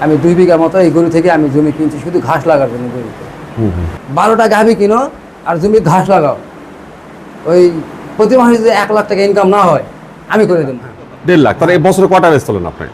আমি দুই বিঘা মতো এই গরু থেকে আমি জমি কিনছি শুধু ঘাস লাগার জন্য হুম বারোটা গাভি কিনো আর জমি ঘাস লাগাও। ওই প্রতি মাসে যদি এক লাখ টাকা ইনকাম না হয় আমি করে দেবো। দেড় লাখ তাহলে এই বছরে কটা বেচ তোলেন আপনি?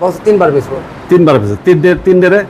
বছর তিনবার বেচবো। তিনবার বেচে তিন ডে- তিন ডেরে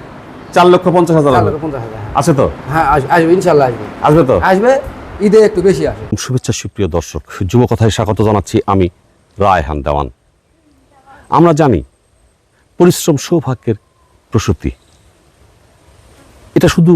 চার লক্ষ পঞ্চাশ হাজার পঞ্চাশ হাজার। আছে তো? হ্যাঁ আসবে ইনশাল্লাহ আসবে। আসবে তো? আসবে ঈদে একটু বেশি আসে শুভেচ্ছা সুপ্রিয় দর্শক যুব কথায় স্বাগত জানাচ্ছি আমি রায়হান দেওয়ান। আমরা জানি পরিশ্রম সৌভাগ্যের প্রসূতি। এটা শুধু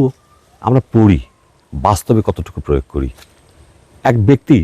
আমরা পড়ি বাস্তবে কতটুকু প্রয়োগ করি। এক ব্যক্তি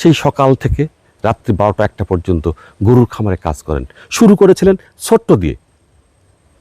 সেই সকাল থেকে রাত্রি বারোটা একটা পর্যন্ত গরুর খামারে কাজ করেন। শুরু করেছিলেন ছোট্ট দিয়ে।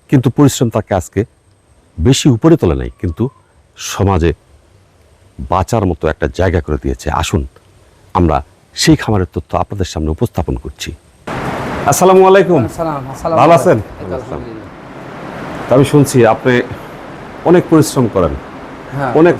কিন্তু পরিশ্রম তাকে আজকে বেশি উপরে তোলে নাই কিন্তু সমাজে বাঁচার মতো একটা জায়গা করে দিয়েছে। আসুন আমরা সেই খামারের তথ্য আপনাদের সামনে উপস্থাপন করছি। আসসালামু আলাইকুম। ভালো আছেন? এই তো আলহামদুলিল্লাহ। তা আমি শুনছি আপনি অনেক পরিশ্রম করেন। হ্যাঁ অনেক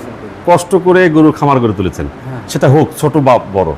কষ্ট করে গরুর খামার গড়ে তুলেছেন। হ্যাঁ। সেটা হোক ছোট বা বড়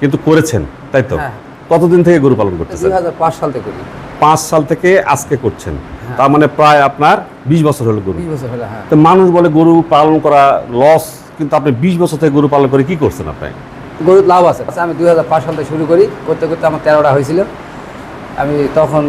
কিন্তু করেছেন তাই তো? হ্যাঁ। কতদিন থেকে গরু পালন করতেছেন? পাঁচ সাল থেকে পাঁচ সাল থেকে আজকে করছেন। তার মানে প্রায় আপনার বিশ বছর হলো গরু। তো মানুষ বলে গরু পালন করা লস কিন্তু আপনি বিশ বছর থেকে গরু পালন করে কি করছেন আপনি? গরুর লাভ আছে। আচ্ছা, আমি দুই হাজার পাঁচ সাল থেকে শুরু করি। করতে করতে আমার তেরোটা হয়েছিল। আমি তখন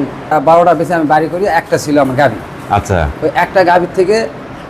বারোটা বেশি আমি বাড়ি করি একটা ছিল আমার গাভি। আচ্ছা। ওই একটা গাভির থেকে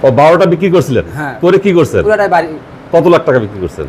ও বারোটা বিক্রি করছিলেন? হ্যাঁ। করে কি করছেন? পুরাটাই বাড়ি। কত লাখ টাকা বিক্রি করছেন?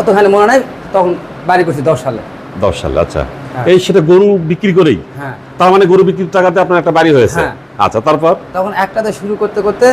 অতখানি মনে নাই তখন বাড়ি করছি দশ সালে। দশ সালে আচ্ছা। হ্যাঁ। এই সেটা গরু বিক্রি করেই? হ্যাঁ। তার মানে গরু বিক্রির টাকাতে আপনার একটা বাড়ি হয়েছে? হ্যাঁ। আচ্ছা তারপর? তখন একটাতে শুরু করতে করতে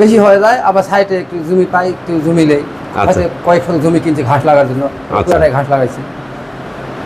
বেশি হয়ে যায় আবার সাইডে একটু জমি পাই একটু জমি নেই। আচ্ছা। কয়েক শত জমি কিনছি ঘাস লাগার জন্য। পুরাটাই ঘাস লাগাইছি।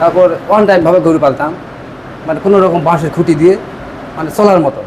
তারপর ওয়ান টাইম ভাবে গরু পালতাম। মানে কোনো রকম বাঁশের খুঁটি দিয়ে মানে চলার মতো।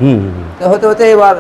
তো হতে হতে এবার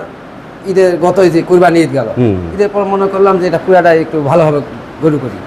ঈদের গত যে কুরবানি ঈদ গেল ঈদের পর মনে করলাম যে এটা পুরাটা একটু ভালোভাবে গরু করি।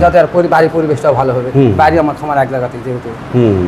যাতে আর বাড়ির পরিবেশটাও ভালো হবে। বাড়ি আমার খামার এক জায়গাতে যেহেতু। হুম।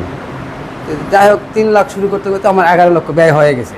যাই হোক তিন লাখ শুরু করতে করতে আমার এগারো লক্ষ ব্যয় হয়ে গেছে।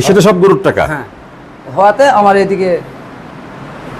সেটা সব গরুর টাকা? হ্যাঁ। হওয়াতে আমার এদিকে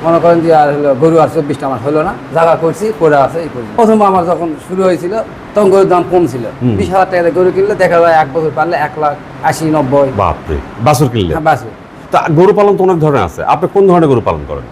মনে করেন যে আর হলো গরু আর চব্বিশটা আমার হলো না। জায়গা করছি করে আছে এই পর্যন্ত। প্রথম আমার যখন শুরু হয়েছিল তখন গরুর দাম কম ছিল। বিশ হাজার টাকা গরু কিনলে দেখা যায় এক বছর পারলে এক লাখ আশি নব্বই। বাপরে বাছুর কিনলে? হ্যাঁ বাসে তা গরু পালন তো অনেক ধরনের আছে। আপনি কোন ধরনের গরু পালন করেন?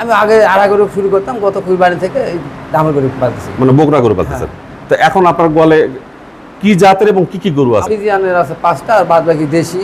আমি আগে আড়া গরু শুরু করতাম গত কুরবানি থেকে দামের গরু পালতেছি। মানে বকরা গরু পালতেছেন। তো এখন আপনার গোয়ালে কি জাতের এবং কি কি গরু আছে? ফ্রিজিয়ানের আছে পাঁচটা আর বাদ বাকি দেশি।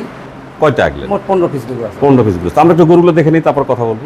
কয়টা আগলেন মোট পনেরো পিস গরু আছে। পনেরো পিস গরু আমরা একটু গরুগুলো দেখে নিই তারপর কথা বলব।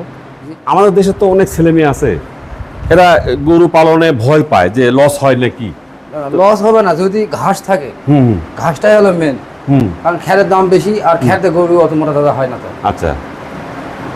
আমাদের দেশে তো অনেক ছেলে মেয়ে আছে। এরা গরু পালনে ভয় পায় যে লস হয় নাকি। লস হবে না যদি ঘাস থাকে। ঘাসটাই হলো মেন হুম। কারণ খ্যারের দাম বেশি আর খ্যারতে গরু অত মোটা তাজা হয় না তো। আচ্ছা।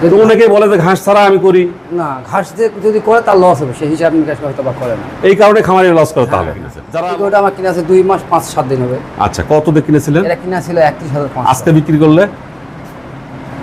যদি অনেকে বলে যে ঘাস ছাড়া আমি করি। না ঘাস দিয়ে যদি করে তার লস হবে সেই হিসাব নিকাশ হয়তো বা করে না। এই কারণে খামারে লস করে তাহলে কিনেছেন যারা গরুটা আমার কিনা আছে দুই মাস পাঁচ সাত দিন হবে। আচ্ছা কত দিয়ে কিনেছিলেন? এটা কিনা ছিল একত্রিশ হাজার আজকে বিক্রি করলে?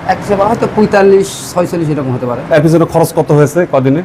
হাজার হয়তো পঁয়তাল্লিশ ছয়চল্লিশ এরকম হতে পারে। খরচ কত হয়েছে কদিনে?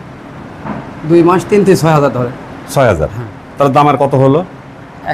দুই মাস তিন থেকে ছয় হাজার ধরে। ছয় হাজার? তাহলে দাম আর কত হলো?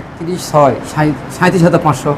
একত্রিশ ছয় সাঁত্রিশ হাজার পাঁচশো।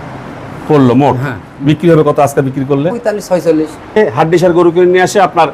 পড়ল মোট? হ্যাঁ। বিক্রি হবে কত আজকে বিক্রি করলে? পঁয়তাল্লিশ ছয়চল্লিশ। হাড্ডিসার গরু কিনে নিয়ে আসে আপনার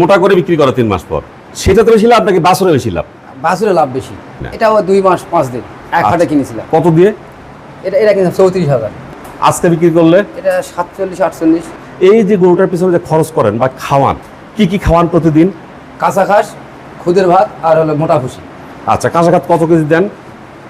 মোটা করে বিক্রি করে তিন মাস পর। সেটা তো বেশি লাভ নাকি বাসরে বেশি লাভ? বাছুরে লাভ বেশি। এটা দুই মাস পাঁচ দিন। এক হাটে আচ্ছা। কিনেছিলাম। কত দিয়ে? এটা এটা কিনেছিলাম চৌত্রিশ হাজার। আজকে বিক্রি করলে? এটা সাতচল্লিশ আটচল্লিশ। এই যে গরুটার পিছনে যে খরচ করেন বা খাওয়ান কি কি খাওয়ান প্রতিদিন? কাঁচা ঘাস খুদের ভাত আর হলো মোটা ভুসি। আচ্ছা কাঁচা ঘাস কত কেজি দেন?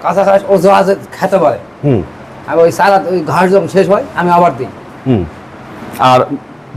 কাঁচা ঘাস ও যা খেতে পারে। হুম। আমি ওই সারা ওই ঘাস যখন শেষ হয় আমি আবার দিই। হুম। আর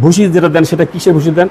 ভুসি যেটা দেন সেটা কিসের ভুসি দেন?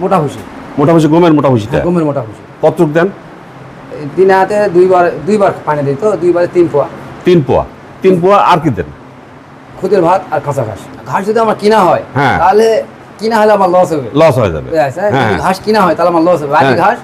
মোটা ভুসি। মোটা ভুসি গমের মোটা ভুসিটা হ্যাঁ, গমের মোটা ভুসি। কতটুক দেন? দিনে হাতে দুইবার দুইবার পানি দিই তো দুইবারে তিন পোয়া। তিন পোয়া। তিন পোয়া আর কি দেন? খুদের ভাত আর কাঁচা ঘাস। ঘাস যদি আমার কিনা হয় হ্যাঁ। তাহলে কিনা হলে আমার লস হবে। লস হয়ে যাবে? হ্যাঁ যদি ঘাস কিনা হয় তাহলে আমার লস হবে। হ্যাঁ। ঘাস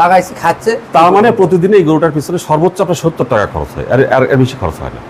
লাগাইছি খাচ্ছে। তার মানে প্রতিদিন এই গরুটার পিছনে সর্বোচ্চ আপনার সত্তর টাকা খরচ হয়। আর আর বেশি খরচ হয় না।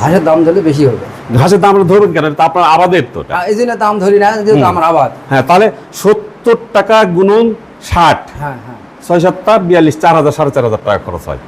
ঘাসের দাম ধরলে বেশি হবে। ঘাসের দাম ধরবেন কেন? তো আপনার আবাদের তো এই জন্য দাম ধরি না যেহেতু আমার আবাদ। হ্যাঁ তাহলে সত্তর টাকা গুণন ষাট। হ্যাঁ হ্যাঁ। ছয় সাতটা বিয়াল্লিশ চার হাজার সাড়ে চার হাজার টাকা খরচ হয়।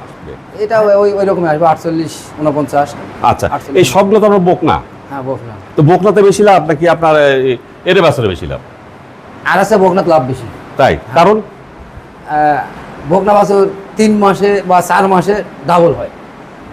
এটা ওই ওই রকমই আসবে আটচল্লিশ উনপঞ্চাশ আচ্ছা এই সবগুলো তো আপনার বোকনা হ্যাঁ বকনা তো বোকনাতে বেশি লাভ নাকি আপনার এর বাছরে বেশি লাভ? আর আছে বকনাত লাভ বেশি। তাই? কারণ? আহ, বকনা বাছুর তিন মাসে বা চার মাসে ডাবল হয়।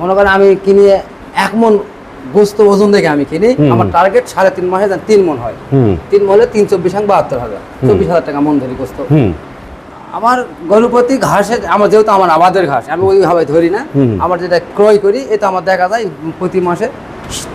মনে করেন আমি কিনে এক মন গোস্ত ওজন দেখে আমি কিনি আমার টার্গেট সাড়ে তিন মাসে তিন মন হয়। তিন মনে তিন চব্বিশ বাহাত্তর হাজার। চব্বিশ হাজার টাকা মন ধরি গোস্ত। আমার গরুপতি ঘাসে আমার যেহেতু আমার আবাদের ঘাস আমি ওইভাবে ধরি না। আমার যেটা ক্রয় করি এটা আমার দেখা যায় প্রতি মাসে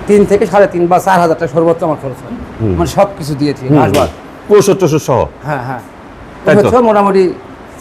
তিন থেকে সাড়ে তিন বা চার হাজার টাকা সর্বোচ্চ আমার খরচ হয়। মানে সব কিছু দিয়েছি ঘাস বাদ পঁয়ষট্টি সহ? হ্যাঁ হ্যাঁ। তাই মোটামুটি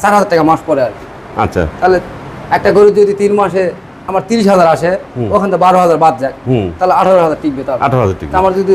চার হাজার টাকা মাস পরে আর কি। আচ্ছা। তাহলে একটা গরু যদি তিন মাসে আমার তিরিশ হাজার আসে ওখান থেকে বারো হাজার বাদ যাক। তাহলে আঠারো হাজার টিকবে তাহলে। আঠারো হাজার। আমার যদি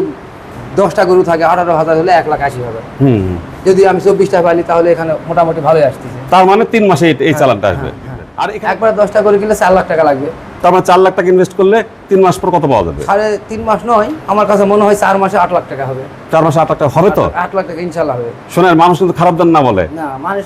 দশটা গরু থাকে আঠারো হাজার হলে এক লাখ আশি হবে। হুম। যদি আমি চব্বিশটা পাইলি তাহলে এখানে মোটামুটি ভালোই আসতেছে। তার মানে তিন মাসে এই- এই চালানটা আসবে। হ্যাঁ, আর একবার দশটা করে কিনলে চার লাখ টাকা লাগবে। তার মানে চার লাখ টাকা ইনভেস্ট করলে তিন মাস পর কত পাওয়া যাবে? সাড়ে তিন মাস নয় আমার কাছে মনে হয় চার মাসে আট লাখ টাকা হবে। চার মাসে আট লাখ টাকা হবে তো? আট লাখ টাকা ইনশাল্লাহ হবে। শোনেন মানুষ কিন্তু খারাপ দেন না বলে। না মানুষ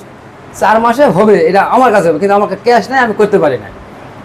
চার মাসে হবে এটা আমার কাছে হবে কিন্তু আমাকে ক্যাশ নেই আমি করতে পারি না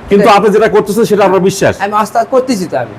কিন্তু আপনি যেটা করতেছেন সেটা আপনার বিশ্বাস। আমি আস্তে করতেছি তো আমি।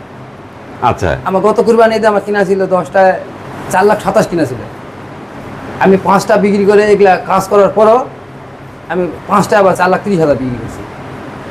আচ্ছা। আমার গত কুরবানিতে আমার কিনা ছিল দশটায় চার লাখ সাতাশ কিনা ছিল। আমি পাঁচটা বিক্রি করে এগুলা কাজ করার পরও আমি পাঁচটা আবার চার লাখ তিরিশ হাজার বিক্রি করছি।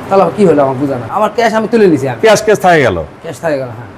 তাহলে কি হলো আমার বোঝা না আমার ক্যাশ আমি তুলে নিছি ক্যাশ ক্যাশ থাকে গেল? ক্যাশ থাকে গেল হ্যাঁ।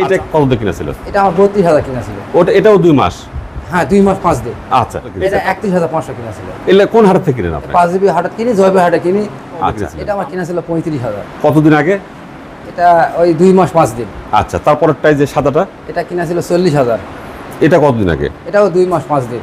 এটা কত দিয়ে কিনেছিল? এটা আমার বত্রিশ হাজার কিনা ছিল ওটা এটাও দুই মাস? হ্যাঁ দুই মাস পাঁচ দিন। আচ্ছা। এটা একত্রিশ হাজার পাঁচশো কিনা ছিল এলে কোন হাট থেকে কিনেন আপনি? পাঁচ জিবি হাটে কিনি জয়বে হাটে কিনি। আচ্ছা। এটা আমার কিনা ছিল পঁয়ত্রিশ হাজার। কতদিন আগে? এটা ওই দুই মাস পাঁচ দিন। আচ্ছা তারপরেরটাই যে সাদাটা? এটা কিনা ছিল চল্লিশ হাজার। এটা কতদিন আগে? এটাও দুই মাস পাঁচ দিন।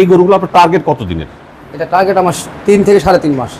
এই গরুগুলো আপনার টার্গেট কত দিনের? এটা টার্গেট আমার তিন থেকে সাড়ে তিন মাস।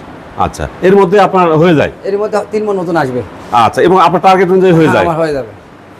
আচ্ছা এর মধ্যে আপনার হয়ে যায়? এর মধ্যে তিন মন নতুন আসবে। আচ্ছা এবং আপনার টার্গেট অনুযায়ী হয়ে হ্যাঁ, যায়? আমার হয়ে যাবে।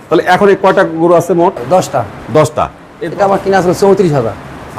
তাহলে এখন এই কয়টা গরু আছে মোট? দশটা। দশটা। এটা আমার কিনা ছিল চৌত্রিশ হাজার।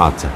আচ্ছা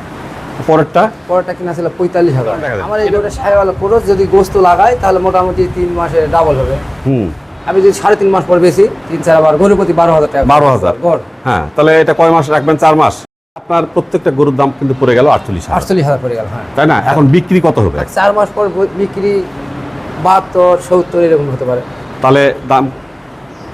পরেরটা? পরেরটা কিনা ছিল পঁয়তাল্লিশ হাজার। আমার এই গরুটা সাহেবালা খরচ যদি গোস্ত লাগাই তাহলে মোটামুটি তিন মাসে ডাবল হবে। হুম। আমি যদি সাড়ে তিন মাস পর বেশি তিন চার বার গরু প্রতি বারো হাজার টাকা। 12,000 গড়। হ্যাঁ তাহলে এটা কয় মাস রাখবেন? চার মাস? আপনার প্রত্যেকটা গরুর দাম কিন্তু পড়ে গেল আটচল্লিশ আটচল্লিশ হাজার পড়ে গেল হ্যাঁ। তাই না? এখন বিক্রি কত হবে? চার মাস পর বিক্রি বাহাত্তর সত্তর এরকম হতে পারে। তাহলে দাম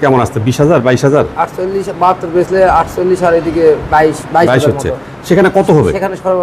কেমন আসছে? বিশ হাজার বাইশ হাজার? আটচল্লিশ বাহাত্তর বেচলে আটচল্লিশ আর এদিকে বাইশ বাইশ বাইশ হচ্ছে। সেখানে কত হবে? সেখানে সর্ব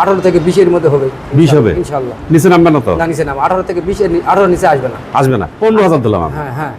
আঠারো থেকে বিশের মধ্যে হবে। বিশ হবে? ইনশাল্লাহ নিচে নামবে না তো? না নিচে নাম আঠারো থেকে বিশের আঠারো নিচে আসবে না। আসবে না। পনেরো হাজার দিলাম হ্যাঁ হ্যাঁ।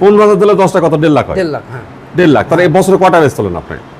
পনেরো হাজার দিলে দশটা কত? দেড় লাখ দেড় লাখ হ্যাঁ। দেড় লাখ। তাহলে এই বছরে কটা বেচ আপনি বছর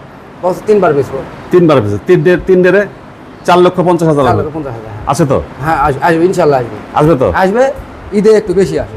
তিনবার বেচবো। তিনবার তিন ডেড় তিন ডেড়ে চার লক্ষ পঞ্চাশ হাজার চার। লক্ষ পঞ্চাশ হাজার। আছে তো? হ্যাঁ আসবে ইনশাল্লাহ আসবে। আসবে তো? আসবে ঈদে একটু বেশি আসে।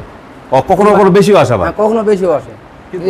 ও কখনো কখনো বেশিও আসে আবার? হ্যাঁ, কখনো বেশিও আসে।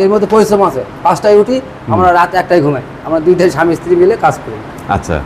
এর মধ্যে পরিশ্রম আছে। পাঁচটায় উঠি আমরা রাত একটাই ঘুমাই। আমরা দুইটাই স্বামী স্ত্রী মিলে কাজ করি। আচ্ছা।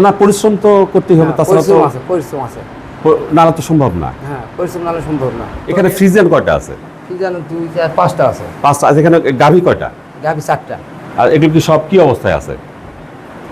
না পরিশ্রম তো করতেই হবে হ্যাঁ, তাছাড়া তো আছে পরিশ্রম আছে। প- তো সম্ভব না। হ্যাঁ পরিশ্রম নাহলে সম্ভব না। এখানে ফ্রিজিয়ান কয়টা আছে? কি দুই চার পাঁচটা আছে। পাঁচটা আছে এখানে গাভী কয়টা? গাভি চারটা। আর এগুলো কি সব কি অবস্থায় আছে?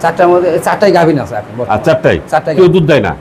চারটার মধ্যে চারটাই গাভিন আছে এখন আর। চারটাই? চারটাই কেউ দুধ দেয় না?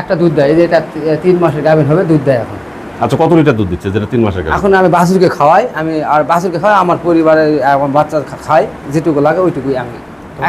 একটা দুধ দেয় এই যে এটা তিন মাসের গাভিন হবে দুধ দেয় এখন। আচ্ছা কত লিটার দুধ দিচ্ছে যেটা তিন মাসের এখন আমি বাছুরকে খাওয়াই আমি আর বাছুরকে খাওয়াই আমার পরিবারের আমার বাচ্চা খা- খায় যেটুকু লাগে ওইটুকুই আমি।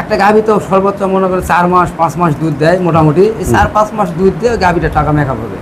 একটা গাভি তো সর্বোচ্চ মনে করে চার মাস পাঁচ মাস দুধ দেয় মোটামুটি চার পাঁচ মাস দুধ দিয়ে গাভিটা টাকা মেকআপ হবে।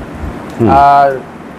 আর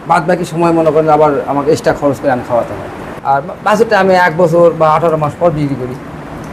বাদ বাকি সময় মনে করেন আবার আমাকে এক্সট্রা খরচ করে আমি খাওয়াতে হয়। আর বা- বাছুরটা আমি এক বছর বা আঠারো মাস পর বিক্রি করি।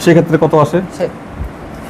সেক্ষেত্রে কত আসে? সে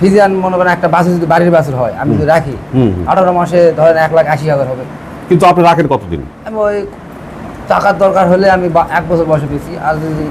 ফিজিয়ান মনে করেন একটা বাছুর যদি বাড়ির বাছুর হয় আমি যদি রাখি। আঠারো মাসে ধরেন এক লাখ আশি হাজার হবে। কিন্তু আপনি রাখেন কতদিন? আমি ওই টাকার দরকার হলে আমি এক বছর বয়সে পেয়েছি আর যদি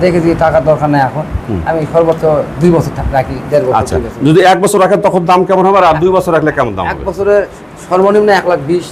দেখে যে টাকার দরকার নেই এখন আমি সর্বোচ্চ দুই বছর থাক- রাখি দেড় বছর আচ্ছা যদি এক বছর রাখেন তখন দাম কেমন হবে আর দুই বছর রাখলে কেমন দাম এক বছরের সর্বনিম্ন এক লাখ বিশ।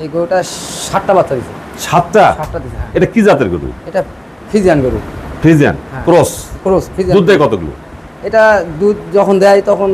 এই গরুটা ষাটটা বাচ্চা দিছে। সাতটা? ষাটটা দিছে হ্যাঁ। এটা কি জাতের গরু? এটা ফিজিয়ান গরু। ফ্রিজিয়ান হ্যাঁ। ক্রস? ক্রোস ফিজিয়ান দুধ দেয় কতগুলো? এটা দুধ যখন দেয় তখন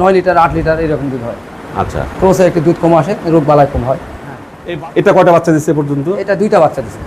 নয় লিটার আট লিটার এরকম দুধ হয়। আচ্ছা। ক্রোসে একটু দুধ কম আসে রোগ বালায় কম হয়। এটা কয়টা বাচ্চা দিচ্ছে পর্যন্ত? এটা দুইটা বাচ্চা দিছে।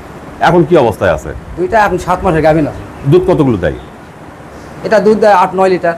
এখন কি অবস্থায় আছে? দুইটা এখন সাত মাসের গাভিন আছে। দুধ কতগুলো দেয়? এটা দুধ দেয় আট নয় লিটার।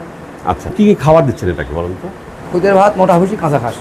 আচ্ছা কি কি খাবার দিচ্ছেন এটাকে বলুন তো? খুদের ভাত মোটা ভুসি কাঁচা ঘাস।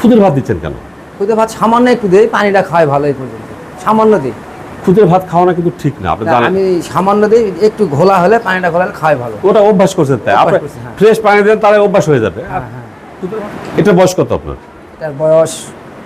খুদের ভাত দিচ্ছেন কেন? খুদে ভাত সামান্য একটু দেই পানিটা খায় ভালো এই পর্যন্ত। সামান্য দিই। খুদের ভাত খাওয়ানো কিন্তু ঠিক না আপনি জানেন। আমি সামান্য দিই একটু ঘোলা হলে পানিটা ঘোলালে খায় ভালো। ওটা অভ্যাস করছেন তাই। আপনি হ্যাঁ। ফ্রেশ পানি দেন তাহলে অভ্যাস হয়ে যাবে। হ্যাঁ হ্যাঁ। এটা বয়স কত আপনার? এটার বয়স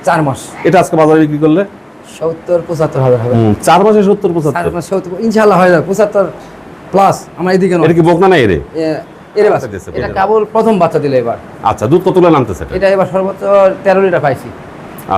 চার মাস। এটা আজকে বাজারে বিক্রি করলে? সত্তর পঁচাত্তর হাজার হবে। চার মাসে সত্তর পঁচাত্তর। মাস সত্তর ইনশাল্লাহ হয়ে যাবে পঁচাত্তর প্লাস আমার এদিকে এটা কি বোক না না এরে বাচ্চা দিয়েছে, এটা কেবল প্রথম বাচ্চা দিলে এবার। আচ্ছা দুধ কতগুলো নামতেছে এটা? এবার সর্বোচ্চ তেরো লিটার পাইছি।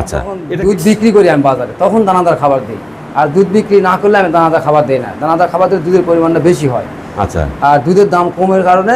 আচ্ছা। দুধ বিক্রি করি আমি বাজারে তখন দানাদার খাবার দিই। আর দুধ বিক্রি না করলে আমি দানাদার খাবার দিই না। দানাদার খাবার দিলে দুধের পরিমাণটা বেশি হয়। আচ্ছা। আর দুধের দাম কমের কারণে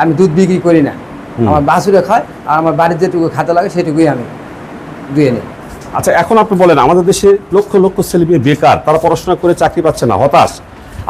আমি দুধ বিক্রি করি না। আমার বাসুরে খায় আর আমার বাড়ির যেটুকু খাতে লাগে সেটুকুই আমি দুয়ে নিই। আচ্ছা এখন আপনি বলেন আমাদের দেশে লক্ষ লক্ষ ছেলে মেয়ে বেকার তারা পড়াশোনা করে চাকরি পাচ্ছে না হতাশ।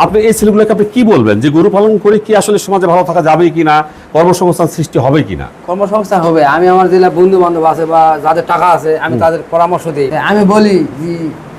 আপনি এই ছেলেগুলোকে আপনি কি বলবেন? যে গরু পালন করে কি আসলে সমাজে ভালো থাকা যাবে কি না কর্মসংস্থান সৃষ্টি হবে কি না কর্মসংস্থান হবে। আমি আমার জেলা বন্ধু বান্ধব আছে বা যাদের টাকা আছে আমি তাদের পরামর্শ দিই। আমি বলি যে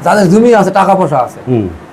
যাদের জমি আছে টাকা পয়সা আছে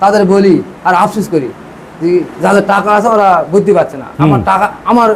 তাদের বলি আর আফসোস করি যে যাদের টাকা আছে ওরা বুদ্ধি পাচ্ছে না। আমার টাকা আমার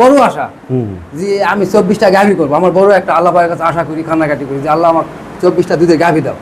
বড় আশা হুম। যে আমি চব্বিশটা গাভি করব। আমার বড় একটা আল্লাহ কাছে আশা করি কান্নাকাটি করি যে আল্লাহ আমার চব্বিশটা দুধের গাভি দাও।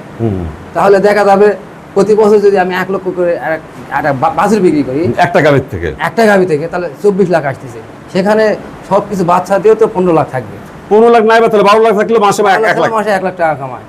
তাহলে দেখা যাবে প্রতি বছর যদি আমি এক লক্ষ করে এক- একটা বাছুর বিক্রি করি একটা গাভীর থেকে? একটা গাভি থেকে তাহলে চব্বিশ লাখ আসতেছে। সেখানে সব কিছু বাচ্চা দিয়েও তো পনেরো লাখ থাকবে। পনেরো লাখ নাই বা তাহলে বারো লাখ থাকলে মাসে এক- এক লাখ। মাসে এক লাখ টাকা কামায়।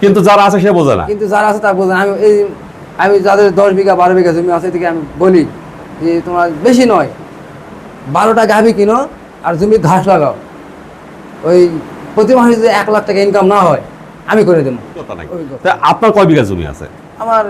কিন্তু যারা আছে সে বোঝে না। কিন্তু যারা আছে তা বোঝেন আমি এই আমি যাদের দশ বিঘা বারো বিঘা জমি আছে থেকে আমি বলি যে তোমার বেশি নয় বারোটা গাভি কিনো আর জমি ঘাস লাগাও। ওই প্রতি মাসে যদি এক লাখ টাকা ইনকাম না হয় আমি করে দেবো। আপনার কয় বিঘা জমি আছে? আমার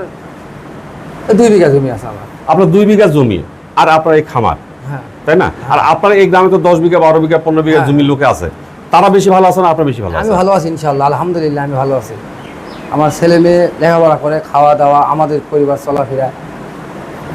দুই বিঘা জমি আছে আমার। আপনার দুই বিঘা জমি আর আপনার এই খামার হ্যাঁ। তাই না? আর আপনার এই গ্রামে তো দশ বিঘা বারো বিঘা পনেরো বিঘা হ্যাঁ। জমি লোকে আছে। তারা বেশি ভালো আছে না আপনার বেশি ভালো আমি ভালো আছি ইনশাল্লাহ আলহামদুলিল্লাহ আমি ভালো আছি। আমার ছেলে মেয়ে লেখাপড়া করে খাওয়া দাওয়া আমাদের পরিবার চলাফেরা।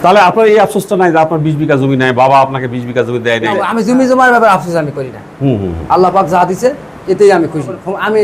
তাহলে আপনার এই আফসোসটা নাই যে আপনার বিশ বিঘা জমি নাই বাবা আপনাকে বিশ বিঘা জমি দেয় নাই? আমি জমি জমার ব্যাপারে আফসোস আমি করি না। হুম হুম হুম। আল্লাহ পাক যা দিছে এতেই আমি খুশি। আমি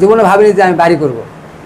জীবনে ভাবিনি যে আমি বাড়ি করব।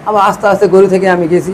আবার আস্তে আস্তে গরু থেকে আমি গেছি।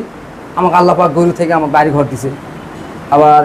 আমাকে আল্লাহ পাক গরু থেকে আমার বাড়ি ঘর দিছে। আবার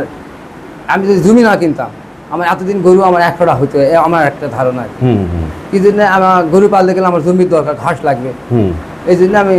আমি যদি জমি না কিনতাম আমার এতদিন গরু আমার একটা হতো এ আমার একটা ধারণা কি। জন্য আমার গরু পালতে গেলে আমার জমির দরকার ঘাস লাগবে। হুম। এই জন্য আমি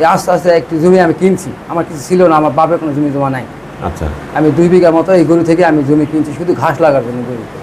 এই আস্তে আস্তে একটি জমি আমি কিনছি। আমার কিছু ছিল না আমার বাপের কোনো জমি জমা নাই। আচ্ছা। আমি দুই বিঘা মতো এই গরু থেকে আমি জমি কিনছি শুধু ঘাস লাগার জন্য গরুতে।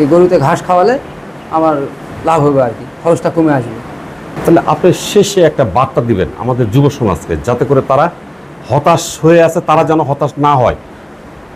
এই গরুতে ঘাস খাওয়ালে আমার লাভ হবে আর কি খরচটা কমে আসবে। তাহলে আপনি শেষে একটা বার্তা দিবেন আমাদের যুব সমাজকে যাতে করে তারা হতাশ হয়ে আছে তারা যেন হতাশ না হয়।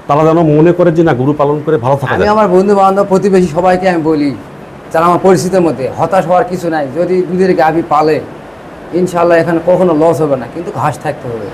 তারা যেন মনে করে যে না গরু পালন করে ভালো থাকে আমি আমার বন্ধু বান্ধব প্রতিবেশী সবাইকে আমি বলি যারা আমার পরিস্থিতির মধ্যে হতাশ হওয়ার কিছু নাই যদি দুধের গাভি পালে ইনশাল্লাহ এখানে কখনো লস হবে না কিন্তু ঘাস থাকতে হবে।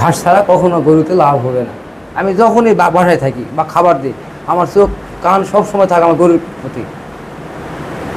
ঘাস ছাড়া কখনো গরুতে লাভ হবে না। আমি যখনই বাসায় থাকি বা খাবার দিই আমার চোখ কান সবসময় থাকে আমার গরুর প্রতি।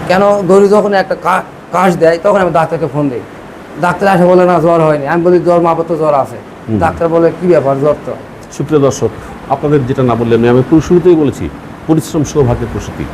কেন? গরু যখন একটা কাশ দেয় তখন আমি ডাক্তারকে ফোন দিই। ডাক্তার আসে বলে না জ্বর হয়নি। আমি বলি জ্বর মাপা তো জ্বর আছে। ডাক্তার বলে কি ব্যাপার জ্বর তো? সুপ্রিয় দর্শক আপনাদের যেটা না বললেন আমি শুরুতেই বলেছি পরিশ্রম সৌভাগ্যের প্রসূতি।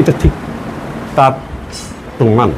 এটা ঠিক তার প্রমাণ।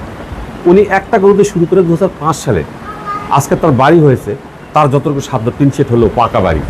উনি একটা গরুতে শুরু করে দু হাজার পাঁচ সালে আজকে তার বাড়ি হয়েছে তার যতটুকু সাধ্য তিন সেট হলেও পাকা বাড়ি।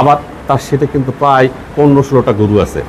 আবার তার সেটা কিন্তু প্রায় পনেরো ষোলোটা গরু আছে।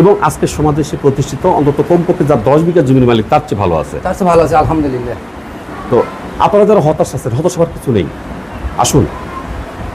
এবং আজকে সমাজে সে প্রতিষ্ঠিত অন্তত কমপক্ষে যার দশ বিঘা জমির মালিক তার চেয়ে ভালো আছে। তার চেয়ে ভালো আছে আলহামদুলিল্লাহ। তো আপনারা যারা হতাশ আছেন হতাশ হওয়ার কিছু নেই। আসুন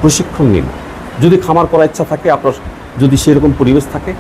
প্রশিক্ষণ নিন। যদি খামার করার ইচ্ছা থাকে আপনার যদি সেরকম পরিবেশ থাকে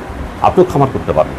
আপনিও খামার করতে পারেন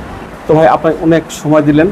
তো ভাই আপনি অনেক সময় দিলেন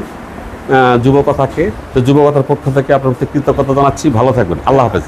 যুবকথাকে তো যুবকথার পক্ষ থেকে আপনার প্রতি কৃতজ্ঞতা জানাচ্ছি। ভালো থাকবেন। আল্লাহ হাফেজ।